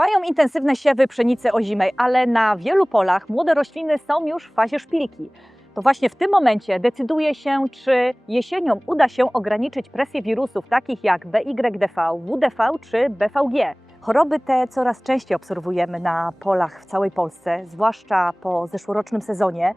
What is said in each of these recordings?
Trwają intensywne siewy pszenicy ozimej, ale na wielu polach młode rośliny są już w fazie szpilki. To właśnie w tym momencie decyduje się, czy jesienią uda się ograniczyć presję wirusów takich jak BYDV, WDV czy BVG. Choroby te coraz częściej obserwujemy na polach w całej Polsce, zwłaszcza po zeszłorocznym sezonie,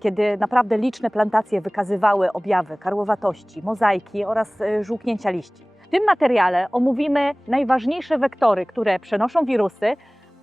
kiedy naprawdę liczne plantacje wykazywały objawy karłowatości, mozaiki oraz y, żółknięcia liści. Tym materiale omówimy najważniejsze wektory, które przenoszą wirusy,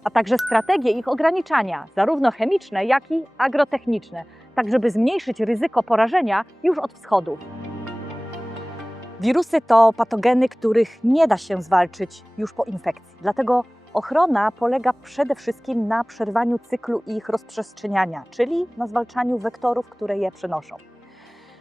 a także strategie ich ograniczania, zarówno chemiczne, jak i agrotechniczne, tak żeby zmniejszyć ryzyko porażenia już od wschodów. Wirusy to patogeny, których nie da się zwalczyć już po infekcji. Dlatego ochrona polega przede wszystkim na przerwaniu cyklu ich rozprzestrzeniania, czyli na zwalczaniu wektorów, które je przenoszą.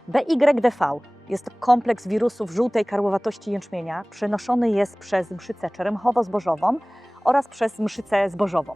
BYDV jest to kompleks wirusów żółtej karłowatości jęczmienia. Przenoszony jest przez mszycę czeremchowo-zbożową oraz przez mszycę zbożową.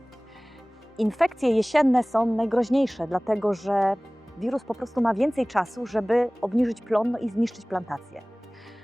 Infekcje jesienne są najgroźniejsze, dlatego że wirus po prostu ma więcej czasu, żeby obniżyć plon no i zniszczyć plantację.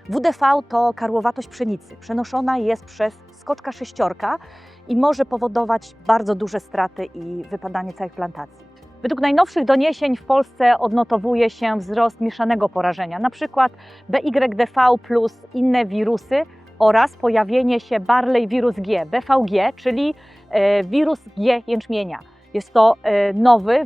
WDV to karłowatość pszenicy. Przenoszona jest przez skoczka sześciorka i może powodować bardzo duże straty i wypadanie całych plantacji. Według najnowszych doniesień w Polsce odnotowuje się wzrost mieszanego porażenia, przykład BYDV plus inne wirusy oraz pojawienie się Barley wirus G, BVG, czyli e, wirus G jęczmienia. Jest to e, nowy,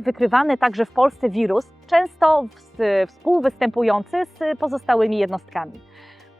wykrywany także w Polsce wirus, często w- współwystępujący z pozostałymi jednostkami.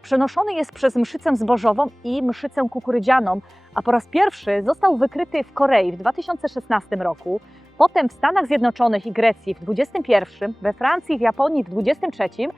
Przenoszony jest przez mszycę zbożową i mszycę kukurydzianą, a po raz pierwszy został wykryty w Korei w 2016 roku, potem w Stanach Zjednoczonych i Grecji w 2021, we Francji, w Japonii w 2023,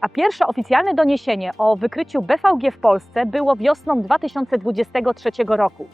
a pierwsze oficjalne doniesienie o wykryciu BVG w Polsce było wiosną 2023 roku.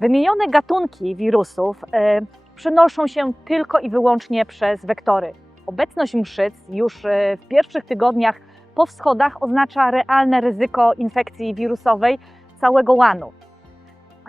Wymienione gatunki wirusów e, przenoszą się tylko i wyłącznie przez wektory. Obecność mszyc już e, w pierwszych tygodniach po wschodach oznacza realne ryzyko infekcji wirusowej całego łanu.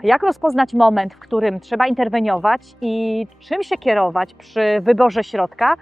Jak rozpoznać moment, w którym trzeba interweniować i czym się kierować przy wyborze środka?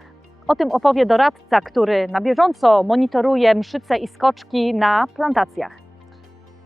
O tym opowie doradca, który na bieżąco monitoruje mszyce i skoczki na plantacjach.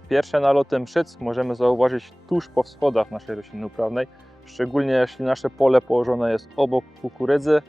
Pierwsze naloty mszyc możemy zauważyć tuż po wschodach naszej rośliny uprawnej, szczególnie jeśli nasze pole położone jest obok kukurydzy,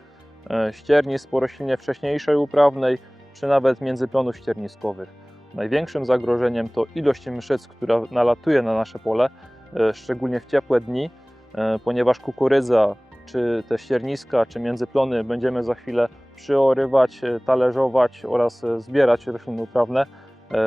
e, ściernisk po roślinie wcześniejszej uprawnej, czy nawet międzyplonów ścierniskowych. Największym zagrożeniem to ilość mszyc, która nalatuje na nasze pole, e, szczególnie w ciepłe dni, e, ponieważ kukurydza, czy te ścierniska, czy międzyplony będziemy za chwilę przyorywać, e, talerzować oraz zbierać rośliny uprawne.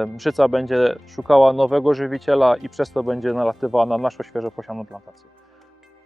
Mszyca będzie szukała nowego żywiciela i przez to będzie nalatywała na naszą świeżo posianą plantację.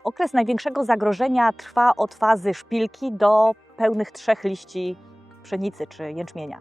Okres największego zagrożenia trwa od fazy szpilki do pełnych trzech liści pszenicy czy jęczmienia.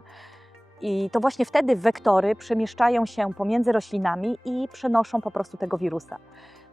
I to właśnie wtedy wektory przemieszczają się pomiędzy roślinami i przenoszą po prostu tego wirusa.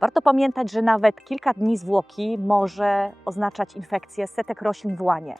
Warto pamiętać, że nawet kilka dni zwłoki może oznaczać infekcję setek roślin w łanie.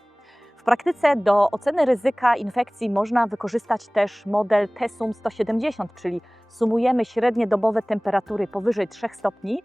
W praktyce do oceny ryzyka infekcji można wykorzystać też model TESUM 170, czyli sumujemy średnie dobowe temperatury powyżej 3 stopni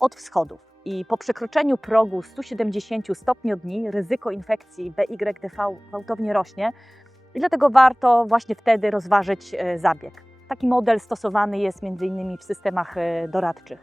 od wschodów. I po przekroczeniu progu 170 stopni od dni ryzyko infekcji BYDV gwałtownie rośnie i dlatego warto właśnie wtedy rozważyć e, zabieg. Taki model stosowany jest m.in. w systemach e, doradczych.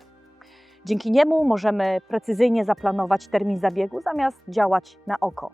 Dzięki niemu możemy precyzyjnie zaplanować termin zabiegu zamiast działać na oko.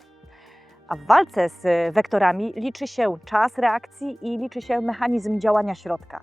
A w walce z e, wektorami liczy się czas reakcji i liczy się mechanizm działania środka.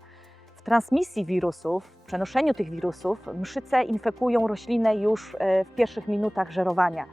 W transmisji wirusów, w przenoszeniu tych wirusów, mszyce infekują roślinę już e, w pierwszych minutach żerowania.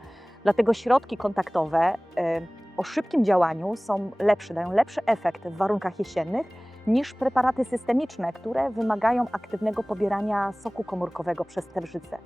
Dlatego środki kontaktowe e, o szybkim działaniu są lepsze, dają lepszy efekt w warunkach jesiennych niż preparaty systemiczne, które wymagają aktywnego pobierania soku komórkowego przez te mszyce.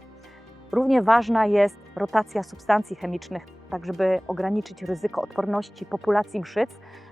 Równie ważna jest rotacja substancji chemicznych, tak żeby ograniczyć ryzyko odporności populacji mszyc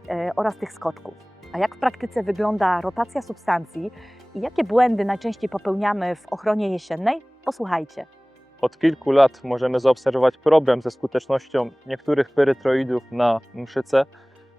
e, oraz tych skoczków. A jak w praktyce wygląda rotacja substancji i jakie błędy najczęściej popełniamy w ochronie jesiennej? Posłuchajcie. Od kilku lat możemy zaobserwować problem ze skutecznością niektórych pyrytroidów na mszyce.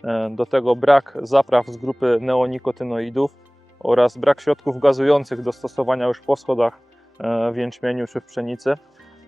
E, Do tego brak zapraw z grupy neonikotynoidów oraz brak środków gazujących do stosowania już po schodach e, w jęczmieniu czy w pszenicy.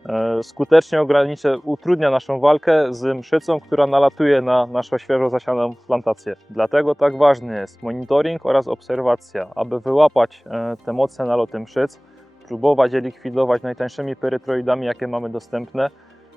E, Skutecznie ogranicza, utrudnia naszą walkę z mszycą, która nalatuje na naszą świeżo zasianą plantację. Dlatego tak ważny jest monitoring oraz obserwacja, aby wyłapać e, te mocne naloty mszyc, próbować je likwidować najtańszymi perytroidami, jakie mamy dostępne,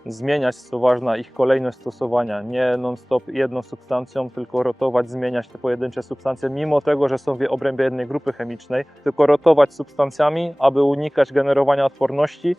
zmieniać, co ważne, ich kolejność stosowania, nie non-stop jedną substancją, tylko rotować, zmieniać te pojedyncze substancje, mimo tego, że są w obrębie jednej grupy chemicznej, tylko rotować substancjami, aby unikać generowania odporności,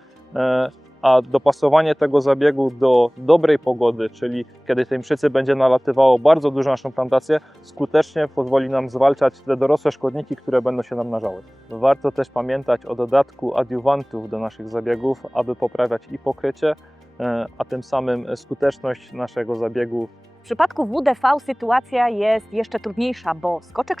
e, a dopasowanie tego zabiegu do dobrej pogody, czyli kiedy tej mszycy będzie nalatywało bardzo dużo naszą plantację, skutecznie pozwoli nam zwalczać te dorosłe szkodniki, które będą się namnażały. Warto też pamiętać o dodatku adiuwantów do naszych zabiegów, aby poprawiać i pokrycie, e, a tym samym skuteczność naszego zabiegu. W przypadku WDV sytuacja jest jeszcze trudniejsza, bo skoczek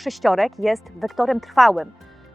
sześciorek jest wektorem trwałym.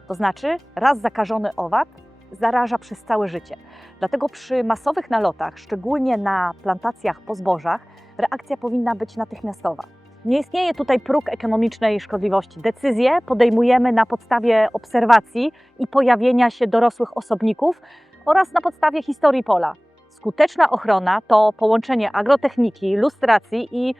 To znaczy, raz zakażony owad zaraża przez całe życie. Dlatego przy masowych nalotach, szczególnie na plantacjach po zbożach, reakcja powinna być natychmiastowa. Nie istnieje tutaj próg ekonomicznej szkodliwości. Decyzje podejmujemy na podstawie obserwacji i pojawienia się dorosłych osobników oraz na podstawie historii pola. Skuteczna ochrona to połączenie agrotechniki, lustracji i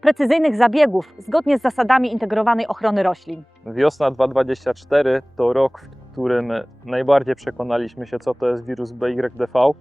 precyzyjnych zabiegów zgodnie z zasadami integrowanej ochrony roślin. Wiosna 2024 to rok, w którym najbardziej przekonaliśmy się, co to jest wirus BYDV.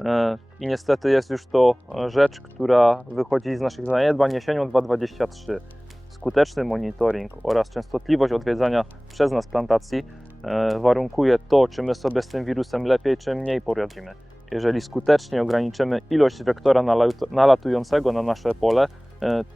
E, I niestety jest już to rzecz, która wychodzi z naszych zaniedbań jesienią 2023. Skuteczny monitoring oraz częstotliwość odwiedzania przez nas plantacji e, warunkuje to, czy my sobie z tym wirusem lepiej czy mniej poradzimy. Jeżeli skutecznie ograniczymy ilość wektora nalat- nalatującego na nasze pole,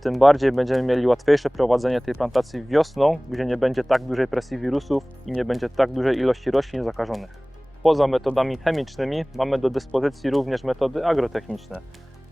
tym bardziej będziemy mieli łatwiejsze prowadzenie tej plantacji wiosną, gdzie nie będzie tak dużej presji wirusów i nie będzie tak dużej ilości roślin zakażonych. Poza metodami chemicznymi mamy do dyspozycji również metody agrotechniczne,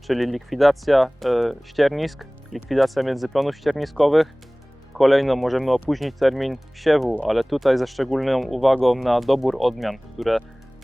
czyli likwidacja e, ściernisk, likwidacja międzyplonów ścierniskowych. Kolejno możemy opóźnić termin siewu, ale tutaj ze szczególną uwagą na dobór odmian, które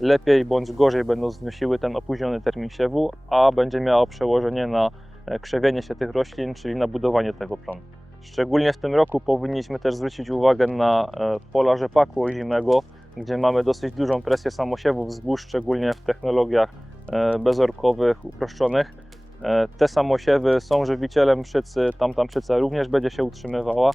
lepiej bądź gorzej będą znosiły ten opóźniony termin siewu, a będzie miało przełożenie na e, krzewienie się tych roślin, czyli na budowanie tego plonu. Szczególnie w tym roku powinniśmy też zwrócić uwagę na e, pola rzepaku ozimego, gdzie mamy dosyć dużą presję samosiewów zbóż, szczególnie w technologiach e, bezorkowych, uproszczonych. E, Te samosiewy są żywicielem mszycy, tamta mszyca również będzie się utrzymywała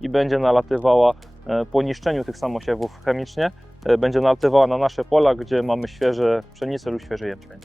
i będzie nalatywała e, po niszczeniu tych samosiewów chemicznie, e, będzie nalatywała na nasze pola, gdzie mamy świeże pszenicę lub świeży jęczmień.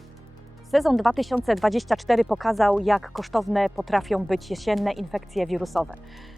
Sezon 2024 pokazał, jak kosztowne potrafią być jesienne infekcje wirusowe.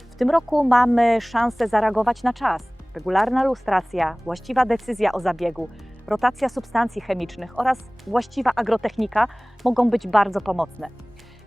W tym roku mamy szansę zareagować na czas. Regularna lustracja, właściwa decyzja o zabiegu, rotacja substancji chemicznych oraz właściwa agrotechnika mogą być bardzo pomocne.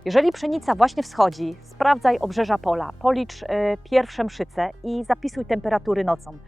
Jeżeli pszenica właśnie wschodzi, sprawdzaj obrzeża pola, policz y, pierwsze mszyce i zapisuj temperatury nocą.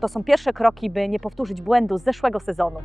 To są pierwsze kroki, by nie powtórzyć błędu z zeszłego sezonu.